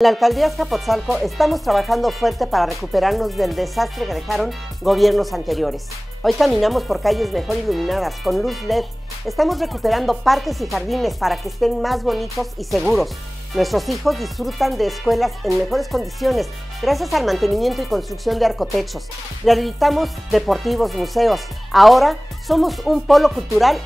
En la alcaldía Azcapotzalco estamos trabajando fuerte para recuperarnos del desastre que dejaron gobiernos anteriores. Hoy caminamos por calles mejor iluminadas, con luz LED. Estamos recuperando parques y jardines para que estén más bonitos y seguros. Nuestros hijos disfrutan de escuelas en mejores condiciones gracias al mantenimiento y construcción de arcotechos. Rehabilitamos deportivos, museos. Ahora somos un polo cultural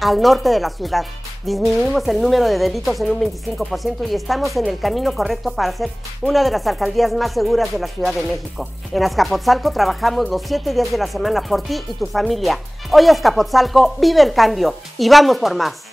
al norte de la ciudad disminuimos el número de delitos en un 25% y estamos en el camino correcto para ser una de las alcaldías más seguras de la Ciudad de México. En Azcapotzalco trabajamos los 7 días de la semana por ti y tu familia. Hoy Azcapotzalco vive el cambio y vamos por más.